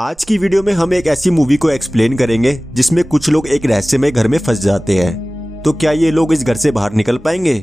आज की वीडियो में हम एक ऐसी मूवी को एक्सप्लेन करेंगे, जिसमें कुछ लोग एक रहस्यमय घर में फंस जाते हैं। तो क्या ये लोग इस घर से बाहर निकल पाएँगे?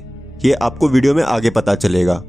ये आपको वीडियो में आगे पता चलेगा।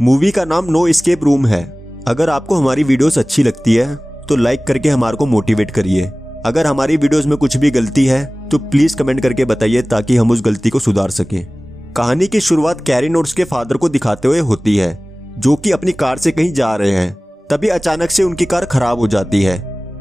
मूवी का नाम नो स्केप रूम है। अगर आपको हमारी वीडियोस अच्छी लगती है तो लाइक करके हमारे को मोटिवेट करिए। अगर हमारी वीडियोस में कुछ भी गलती है तो प्लीज़ कमेंट करके बताइए, ताकि हम उस गलती को सुधार सकें। कहानी की शुरुआत कैरिन और उसके फादर को दिखाते हुए होती है, जो कि अपनी कार से कहीं जा रहे हैं। तभी अचानक से उनकी कार खराब हो जाती है।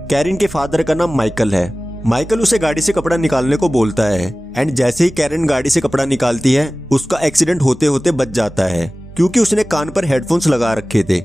कैरिन के फादर का नाम माइकल है। माइकल उसे गाड़ी से कपड़ा निकालने को बोलता है, एंड जैसे ही कैरिन गाड़ी से कपड़ा निकालती है, उसका एक्सीडेंट होते होते बच जाता है, क्योंकि उसने कान पर हेडफोन्स लगा रखे थे।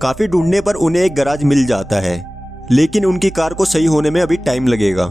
काफ़ी ढूँढने पर उन्हें एक गराज मिल जाता है, लेकिन उनकी कार को सही होने में अभी टाइम लगेगा।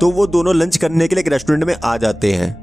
तो वो दोनों लंच करने के लिए एक रेस्टोरेंट में आ जाते हैं।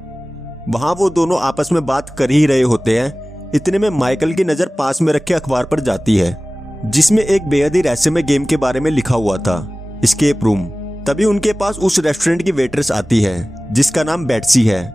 वहाँ वो दोनों आपस में बात कर ही रहे होते हैं। इतने में माइकल की नज़र पास में रखे अखबार पर जाती है। जिसमें एक बेहद ही रहस्यमय गेम के बारे में लिखा हुआ था स्केप रूम तभी उनके पास उस रेस्टोरेंट की वेट्रेस आती है, जिसका नाम बैटसी है।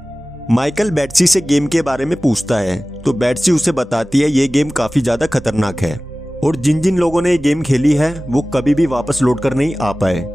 माइकल बैटसी से गेम के बारे में पूछता है तो बैटसी उसे बताती है, ये गेम काफ़ी ज़्यादा खतरनाक है। और जिन जिन लोगों ने ये गेम खेली है, वो कभी भी वापस लौट कर नहीं आ पाए।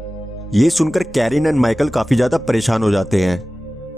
ये सुनकर कैरिन एंड माइकल काफ़ी ज़्यादा परेशान हो जाते हैं।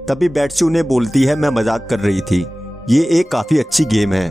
तभी बैटसी उन्हें बोलती है, मैं मज़ाक कर रही थी। ये एक काफ़ी अच्छी गेम है।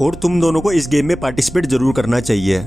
और तुम दोनों को इस गेम में पार्टिसिपेट ज़रूर करना चाहिए।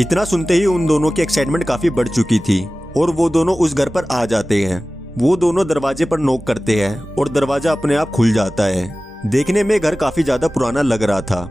इतना सुनते ही उन दोनों की एक्साइटमेंट काफ़ी बढ़ चुकी थी और वो दोनों उस घर पर आ जाते हैं। वो दोनों दरवाजे पर नोक करते हैं और दरवाज़ा अपने आप खुल जाता है। देखने में घर काफ़ी ज़्यादा पुराना लग रहा था।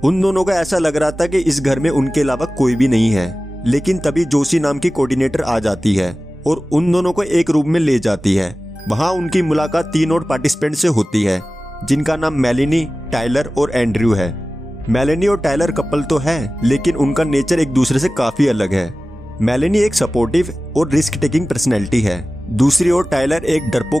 उन दोनों को ऐसा लग रहा था कि इस घर में उनके अलावा कोई भी नहीं है। लेकिन तभी जोशी नाम की कोऑर्डिनेटर आ जाती है और उन दोनों को एक रूम में ले जाती है। वहाँ उनकी मुलाकात तीन और पार्टिसिपेंट से होती है, जिनका नाम मेलिनी, टाइलर और एंड्रयू है। मेलेनी और टाइलर कपल तो है, लेकिन उनका नेचर एक दूसरे से काफ़ी अलग है। मेलेनी एक सपोर्टिव और रिस्क टेकिंग पर्सनैलिटी है। दूसरी ओर टाइलर एक डरपो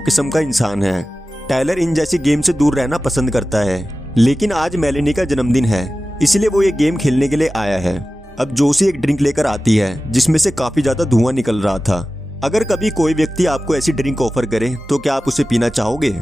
किस्म का इंसान है। टाइलर इन जैसी गेम से दूर रहना पसंद करता है। लेकिन आज मेलेनी का जन्मदिन है, इसलिए वो ये गेम खेलने के लिए आया है। अब जोशी एक ड्रिंक लेकर आती है, जिसमें से काफ़ी ज़्यादा धुआँ निकल रहा था। अगर कभी कोई व्यक्ति आपको ऐसी ड्रिंक ऑफ़र करे तो क्या आप उसे पीना चाहोगे?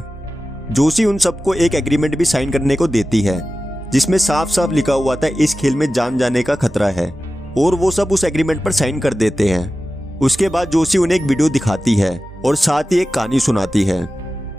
जोशी उन सबको एक एग्रीमेंट भी साइन करने को देती है। जिसमें साफ़ साफ़ लिखा हुआ था, इस खेल में जान जाने का खतरा है, और वो सब उस एग्रीमेंट पर साइन कर देते हैं। उसके बाद जोशी उन्हें एक वीडियो दिखाती है, और साथ ही एक कहानी सुनाती है।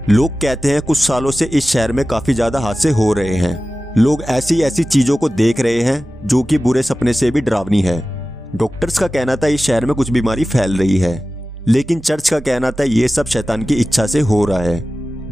लोग कहते हैं, कुछ सालों से इस शहर में काफ़ी ज़्यादा हादसे हो रहे हैं। लोग ऐसी ऐसी चीज़ों को देख रहे हैं, जो कि बुरे सपने से भी डरावनी है। डॉक्टर्स का कहना था, इस शहर में कुछ बीमारी फैल रही है। लेकिन चर्च का कहना था, ये सब शैतान की इच्छा से हो रहा है।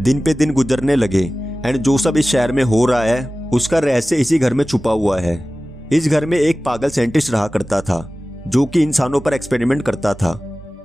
दिन पे दिन गुजरने लगे एंड जो सब इस शहर में हो रहा है उसका रहस्य इसी घर में छुपा हुआ है। इस घर में एक पागल साइंटिस्ट रहा करता था, जो कि इंसानों पर एक्सपेरिमेंट करता था।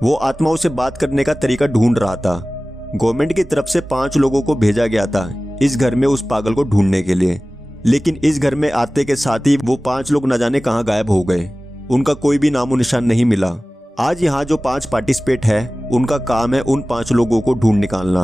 वो आत्माओं से बात करने का तरीका ढूंढ रहा था। गवर्नमेंट की तरफ़ से पाँच लोगों को भेजा गया था इस घर में उस पागल को ढूँढने के लिए। लेकिन इस घर में आते के साथ ही वो पाँच लोग न जाने कहाँ गायब हो गए। उनका कोई भी नामो निशान नहीं मिला। आज यहाँ जो पाँच पार्टिसिपेट है, उनका काम है उन पाँच लोगों को ढूंढ निकालना,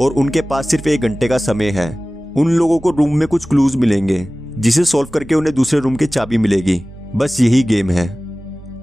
और उनके पास सिर्फ़ एक घंटे का समय है। उन लोगों को रूम में कुछ क्लूज मिलेंगे, जिसे सॉल्व करके उन्हें दूसरे रूम की चाबी मिलेगी। बस यही गेम है।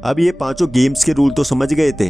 अब ये पाँचों गेम्स के रूल तो समझ गए थे,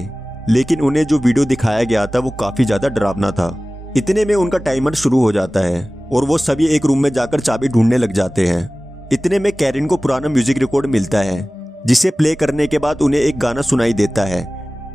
लेकिन उन्हें जो वीडियो दिखाया गया था, वो काफ़ी ज़्यादा डरावना था। इतने में उनका टाइमर शुरू हो जाता है, और वो सभी एक रूम में जाकर चाबी ढूँढने लग जाते हैं। इतने में कैरिन को पुराना म्यूज़िक रिकॉर्ड मिलता है, जिसे प्ले करने के बाद उन्हें एक गाना सुनाई देता है,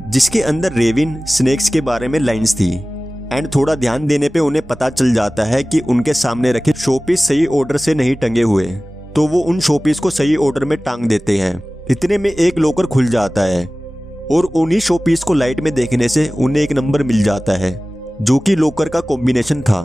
जिसके अंदर रेविन स्नेक्स के बारे में लाइंस थी। एंड थोड़ा ध्यान देने पे उन्हें पता चल जाता है कि उनके सामने रखे शोपीस सही ऑर्डर से नहीं टंगे हुए तो वो उन शोपीस को सही ऑर्डर में टांग देते हैं। इतने में एक लोकर खुल जाता है, और उन्हीं शोपीस को लाइट में देखने से उन्हें एक नंबर मिल जाता है, जो कि लोकर का कॉम्बिनेशन था।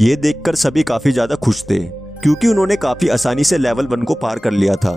ये देखकर सभी काफ़ी ज़्यादा खुश थे, क्योंकि उन्होंने काफ़ी आसानी से लेवल वन को पार कर लिया था।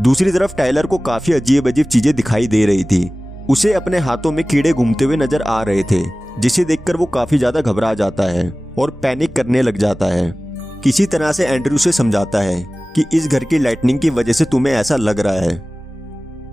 दूसरी तरफ़ टाइलर को काफ़ी अजीब अजीब चीज़ें दिखाई दे रही थी। उसे अपने हाथों में कीड़े घूमते हुए नज़र आ रहे थे। जिसे देखकर वो काफ़ी ज़्यादा घबरा जाता है और पैनिक करने लग जाता है। किसी तरह से एंड्रू से समझाता है कि इस घर की लाइटनिंग की वजह से तुम्हें ऐसा लग रहा है।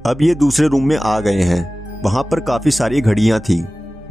अब ये दूसरे रूम में आ गए हैं। वहाँ पर काफ़ी सारी घड़ियाँ थी।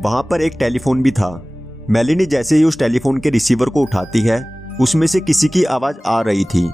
वहाँ पर एक टेलीफोन भी था। मेलिनी जैसे ही उस टेलीफोन के रिसीवर को उठाती है, उसमें से किसी की आवाज़ आ रही थी।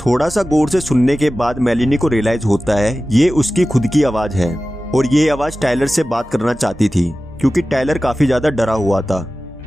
थोड़ा सा गौर से सुनने के बाद मेलिनी को रियलाइज़ होता है, ये उसकी खुद की आवाज़ है और ये आवाज़ टाइलर से बात करना चाहती थी। क्योंकि टाइलर काफ़ी ज़्यादा डरा हुआ था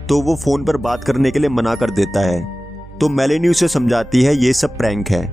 तो वो फ़ोन पर बात करने के लिए मना कर देता है। तो मेलेनी उसे समझाती है, ये सब प्रैंक है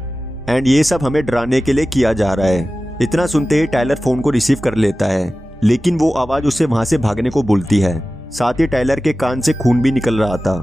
एंड ये सब हमें डराने के लिए किया जा रहा है। इतना सुनते ही टाइलर फ़ोन को रिसीव कर लेता है, लेकिन वो आवाज़ उसे वहाँ से भागने को बोलती है। साथ ही टाइलर के कान से खून भी निकल रहा था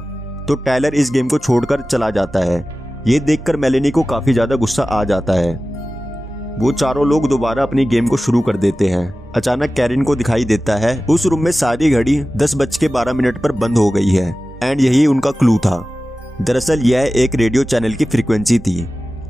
तो टाइलर इस गेम को छोड़कर चला जाता है। ये देखकर मेलेनी को काफ़ी ज़्यादा गुस्सा आ जाता है। वो चारों लोग दोबारा अपनी गेम को शुरू कर देते हैं। अचानक कैरिन को दिखाई देता है। उस रूम में सारी घड़ी दस बज के बारह मिनट पर बंद हो गई है एंड यही उनका क्लू था। दरअसल यह एक रेडियो चैनल की फ्रीक्वेंसी थी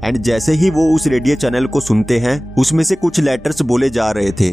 एंड जैसे ही वो उस रेडियो चैनल को सुनते हैं, उसमें से कुछ लेटर्स बोले जा रहे थे,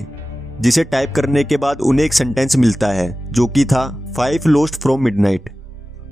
जिसे टाइप करने के बाद उन्हें एक सेंटेंस मिलता है, जो कि था फाइव लोस्ट फ्रॉम मिडनाइट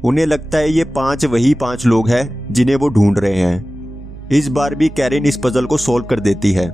उन्हें लगता है ये पाँच वही पाँच लोग हैं, जिन्हें वो ढूंढ रहे हैं। इस बार भी कैरिन इस पजल को सोल्व कर देती है।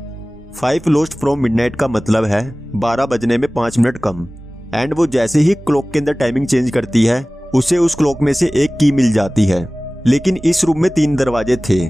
फाइव लोस्ट फ्रॉम मिडनाइट का मतलब है बारह बजने में पाँच मिनट कम। एंड वो जैसे ही क्लॉक के अंदर टाइमिंग चेंज करती है, उसे उस क्लॉक में से एक की मिल जाती है। लेकिन इस रूम में तीन दरवाजे थे।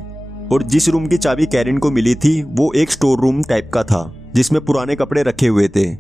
और जिस रूम की चाबी कैरिन को मिली थी, वो एक स्टोर रूम टाइप का था, जिसमें पुराने कपड़े रखे हुए थे।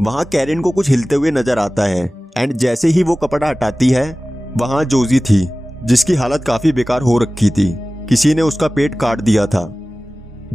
वहाँ कैरिन को कुछ हिलते हुए नज़र आता है। एंड जैसे ही वो कपड़ा हटाती है, वहाँ जोजी थी, जिसकी हालत काफ़ी बेकार हो रखी थी। किसी ने उसका पेट काट दिया था।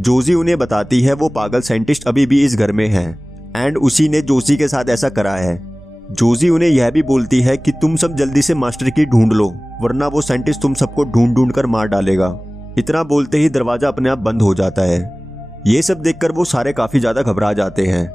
जोजी उन्हें बताती है, वो पागल साइंटिस्ट अभी भी इस घर में है। एंड उसी ने जोशी के साथ ऐसा करा है। जोजी उन्हें यह भी बोलती है कि तुम सब जल्दी से मास्टर की ढूंढ लो, वरना वो साइंटिस्ट तुम सबको ढूंढ ढूंढ कर मार डालेगा। इतना बोलते ही दरवाज़ा अपने आप बंद हो जाता है। ये सब देखकर वो सारे काफ़ी ज़्यादा घबरा जाते हैं।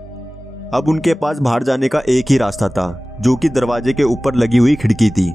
अब उनके पास बाहर जाने का एक ही रास्ता था, जो कि दरवाजे के ऊपर लगी हुई खिड़की थी।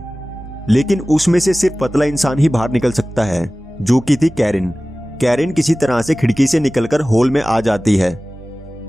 लेकिन उसमें से सिर्फ़ पतला इंसान ही बाहर निकल सकता है, जो कि थी कैरिन। कैरिन किसी तरह से खिड़की से निकलकर हॉल में आ जाती है।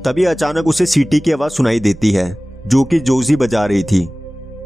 तभी अचानक उसे सीटी की आवाज़ सुनाई देती है, जो कि जोशी बजा रही थी।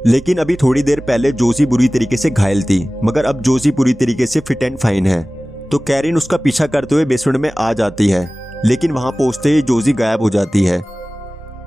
लेकिन अभी थोड़ी देर पहले जोशी बुरी तरीके से घायल थी, मगर अब जोशी पूरी तरीके से फिट एंड फाइन है। तो कैरिन उसका पीछा करते हुए बेसमेंट में आ जाती है, लेकिन वहाँ पहुँचते ही जोजी गायब हो जाती है।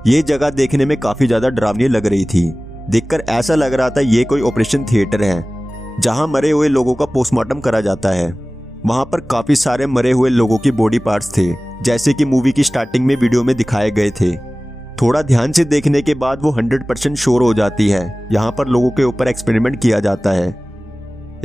ये जगह देखने में काफ़ी ज़्यादा डरावनी लग रही थी। देखकर ऐसा लग रहा था ये कोई ऑपरेशन थिएटर है, जहाँ मरे हुए लोगों का पोस्टमार्टम करा जाता है। वहाँ पर काफ़ी सारे मरे हुए लोगों की बॉडी पार्ट्स थे, जैसे कि मूवी की स्टार्टिंग में वीडियो में दिखाए गए थे। थोड़ा ध्यान से देखने के बाद वो 100 परसेंट श्योर हो जाती है, यहाँ पर लोगों के ऊपर एक्सपेरिमेंट किया जाता है।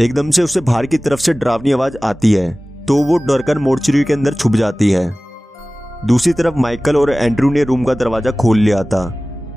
एकदम से उसे बाहर की तरफ़ से डरावनी आवाज़ आती है तो वो डरकर मोर्चरी के अंदर छुप जाती है। दूसरी तरफ़ माइकल और एंड्रू ने रूम का दरवाज़ा खोल लिया था।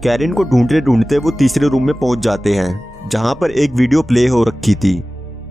कैरिन को ढूंढते ढूंढते वो तीसरे रूम में पहुँच जाते हैं, जहाँ पर एक वीडियो प्ले हो रखी थी।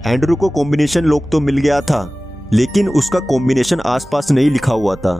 एंड्रू को कॉम्बिनेशन लॉक तो मिल गया था लेकिन उसका कॉम्बिनेशन आसपास नहीं लिखा हुआ था।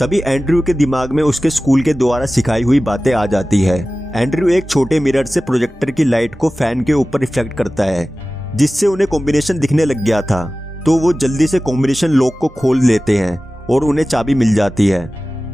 तभी एंड्रू के दिमाग में उसके स्कूल के द्वारा सिखाई हुई बातें आ जाती है। एंड्रू एक छोटे मिरर से प्रोजेक्टर की लाइट को फ़ैन के ऊपर रिफ्लेक्ट करता है, जिससे उन्हें कॉम्बिनेशन दिखने लग गया था। तो वो जल्दी से कॉम्बिनेशन लॉक को खोल लेते हैं और उन्हें चाबी मिल जाती है।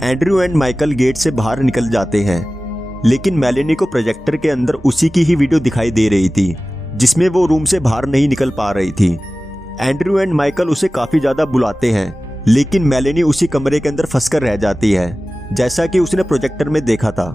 एंड्रयू एंड माइकल गेट से बाहर निकल जाते हैं, लेकिन मेलेनी को प्रोजेक्टर के अंदर उसी की ही वीडियो दिखाई दे रही थी, जिसमें वो रूम से बाहर नहीं निकल पा रही थी। एंड्रयू एंड माइकल उसे काफ़ी ज़्यादा बुलाते हैं, लेकिन मेलेनी उसी कमरे के अंदर फंसकर रह जाती है, जैसा कि उसने प्रोजेक्टर में देखा था।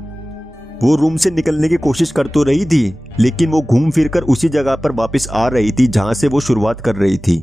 वो रूम से निकलने की कोशिश कर तो रही थी, लेकिन वो घूम फिर कर उसी जगह पर वापस आ रही थी जहाँ से वो शुरुआत कर रही थी।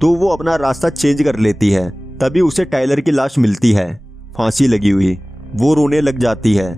तो वो अपना रास्ता चेंज कर लेती है, तभी उसे टाइलर की लाश मिलती है, फांसी लगी हुई, वो रोने लग जाती है।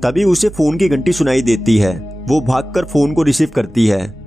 तभी उसे फ़ोन की घंटी सुनाई देती है, वो भागकर फ़ोन को रिसीव करती है।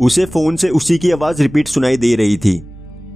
उसे फ़ोन से उसी की आवाज़ रिपीट सुनाई दे रही थी।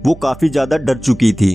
वो काफ़ी ज़्यादा डर चुकी थी।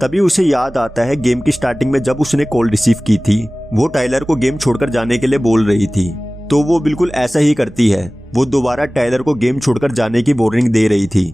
तभी उसे याद आता है गेम की स्टार्टिंग में जब उसने कॉल रिसीव की थी, वो टाइलर को गेम छोड़कर जाने के लिए बोल रही थी। तो वो बिल्कुल ऐसा ही करती है। वो दोबारा टाइलर को गेम छोड़कर जाने की वार्निंग दे रही थी।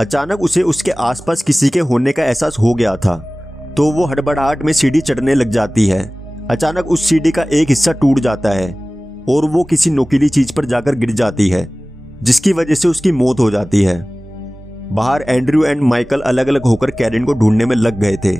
अचानक उसे उसके आसपास किसी के होने का एहसास हो गया था। तो वो हड़बड़ाहट में सीढ़ी चढ़ने लग जाती है। अचानक उस सीढ़ी का एक हिस्सा टूट जाता है और वो किसी नोकीली चीज़ पर जाकर गिर जाती है। जिसकी वजह से उसकी मौत हो जाती है। बाहर एंड्रयू एंड माइकल अलग अलग होकर कैरिन को ढूँढने में लग गए थे।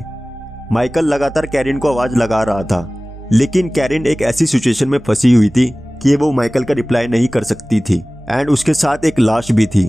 माइकल लगातार कैरिन को आवाज़ लगा रहा था, लेकिन कैरिन एक ऐसी सिचुएशन में फंसी हुई थी कि वो माइकल का रिप्लाई नहीं कर सकती थी, एंड उसके साथ एक लाश भी थी।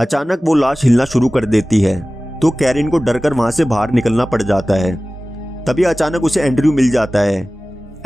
अचानक वो लाश हिलना शुरू कर देती है तो कैरिन को डरकर वहाँ से बाहर निकलना पड़ जाता है। तभी अचानक उसे एंड्रयू मिल जाता है,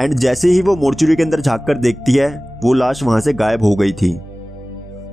एंड जैसे ही वो मोर्चुरी के अंदर झाँक कर देखती है, वो लाश वहाँ से गायब हो गई थी।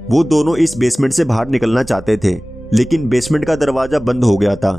वो दोनों इस बेसमेंट से बाहर निकलना चाहते थे, लेकिन बेसमेंट का दरवाज़ा बंद हो गया था।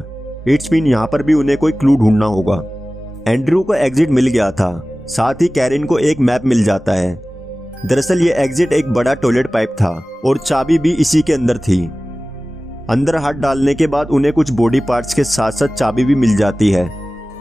इट्स यहाँ पर भी उन्हें कोई क्लू ढूंढना होगा। एंड्रू को एग्जिट मिल गया था, साथ ही कैरिन को एक मैप मिल जाता है। दरअसल ये एग्जिट एक बड़ा टॉयलेट पाइप था, और चाबी भी इसी के अंदर थी। अंदर हाथ डालने के बाद उन्हें कुछ बॉडी पार्ट्स के साथ साथ चाबी भी मिल जाती है।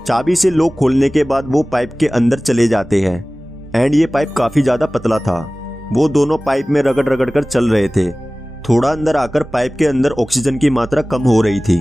चाबी से लोग खोलने के बाद वो पाइप के अंदर चले जाते हैं। एंड ये पाइप काफ़ी ज़्यादा पतला था। वो दोनों पाइप में रगड़ रगड़ कर चल रहे थे। थोड़ा अंदर आकर पाइप के अंदर ऑक्सीजन की मात्रा कम हो रही थी।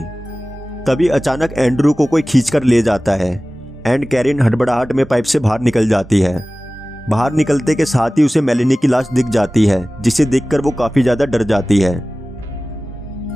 तभी अचानक एंड्रू को कोई खींच कर ले जाता है एंड कैरिन हड़बड़ाहट में पाइप से बाहर निकल जाती है। बाहर निकलते के साथ ही उसे मेलिनी की लाश दिख जाती है, जिसे देखकर वो काफ़ी ज़्यादा डर जाती है।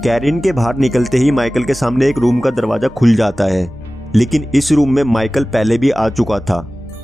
कैरिन के बाहर निकलते ही माइकल के सामने एक रूम का दरवाज़ा खुल जाता है, लेकिन इस रूम में माइकल पहले भी आ चुका था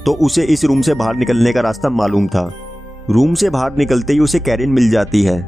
तो उसे इस रूम से बाहर निकलने का रास्ता मालूम था। रूम से बाहर निकलते ही उसे कैरिन मिल जाती है।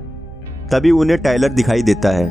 तभी उन्हें टाइलर दिखाई देता है,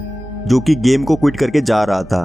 जो कि गेम को क्विट करके जा रहा था,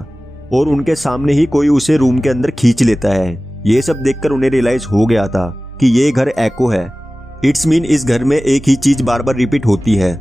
और उनके सामने ही कोई उसे रूम के अंदर खींच लेता है। ये सब देखकर उन्हें रियलाइज़ हो गया था कि ये घर एको है। इट्स मीन इस घर में एक ही चीज़ बार बार रिपीट होती है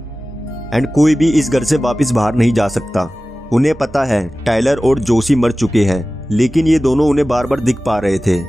एंड कोई भी इस घर से वापस बाहर नहीं जा सकता। उन्हें पता है, टाइलर और जोशी मर चुके हैं, लेकिन ये दोनों उन्हें बार बार दिख पा रहे थे।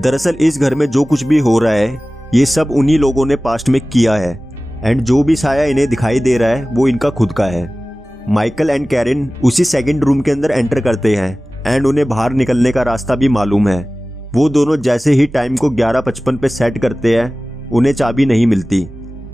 दरअसल इस घर में जो कुछ भी हो रहा है ये सब उन्हीं लोगों ने पास्ट में किया है एंड जो भी साया इन्हें दिखाई दे रहा है, वो इनका खुद का है। माइकल एंड कैरिन उसी सेकंड रूम के अंदर एंटर करते हैं एंड उन्हें बाहर निकलने का रास्ता भी मालूम है। वो दोनों जैसे ही टाइम को ग्यारह पचपन पे सेट करते हैं, उन्हें चाबी नहीं मिलती।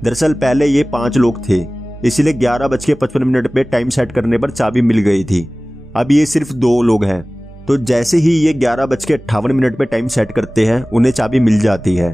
दरअसल पहले ये पाँच लोग थे, इसलिए ग्यारह बज के पचपन मिनट पे टाइम सेट करने पर चाबी मिल गई थी। अब ये सिर्फ़ दो लोग हैं तो जैसे ही ये ग्यारह बज के अट्ठावन मिनट पे टाइम सेट करते हैं, उन्हें चाबी मिल जाती है।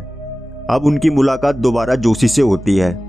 अब उनकी मुलाकात दोबारा जोशी से होती है।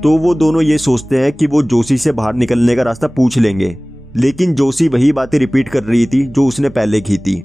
तो वो दोनों ये सोचते हैं कि वो जोशी से बाहर निकलने का रास्ता पूछ लेंगे। लेकिन जोशी वही बातें रिपीट कर रही थी जो उसने पहले की थी।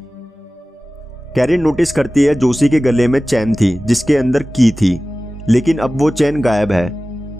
कैरिन नोटिस करती है जोशी के गले में चैन थी, जिसके अंदर की थी। लेकिन अब वो चैन गायब है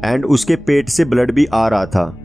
एंड उसके पेट से ब्लड भी आ रहा था।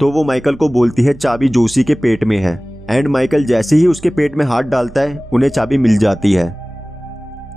तो वो माइकल को बोलती है, चाबी जोशी के पेट में है एंड माइकल जैसे ही उसके पेट में हाथ डालता है, उन्हें चाबी मिल जाती है।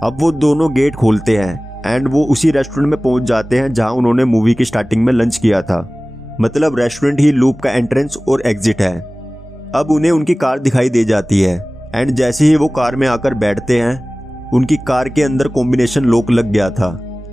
अब वो दोनों गेट खोलते हैं। एंड वो उसी रेस्टोरेंट में पहुँच जाते हैं जहाँ उन्होंने मूवी की स्टार्टिंग में लंच किया था। मतलब रेस्टोरेंट ही लूप का एंट्रेंस और एग्जिट है। अब उन्हें उनकी कार दिखाई दे जाती है। एंड जैसे ही वो कार में आकर बैठते हैं, उनकी कार के अंदर कॉम्बिनेशन लॉक लग गया था।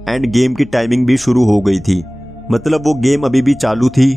एंड गेम की टाइमिंग भी शुरू हो गई थी। मतलब वो गेम अभी भी चालू थी।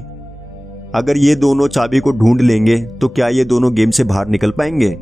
अगर ये दोनों चाबी को ढूंढ लेंगे तो क्या ये दोनों गेम से बाहर निकल पाएँगे?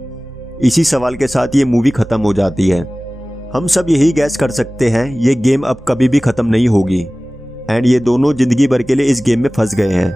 इसी सवाल के साथ ये मूवी खत्म हो जाती है। हम सब यही गैस कर सकते हैं, ये गेम अब कभी भी खत्म नहीं होगी। एंड ये दोनों ज़िंदगी भर के लिए इस गेम में फंस गए हैं।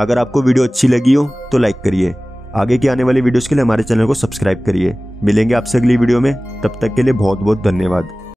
अगर आपको वीडियो अच्छी लगी हो तो लाइक करिए। आगे की आने वाली वीडियोस के लिए हमारे चैनल को सब्सक्राइब करिए। मिलेंगे आपसे अगली वीडियो में। तब तक के लिए बहुत बहुत धन्यवाद।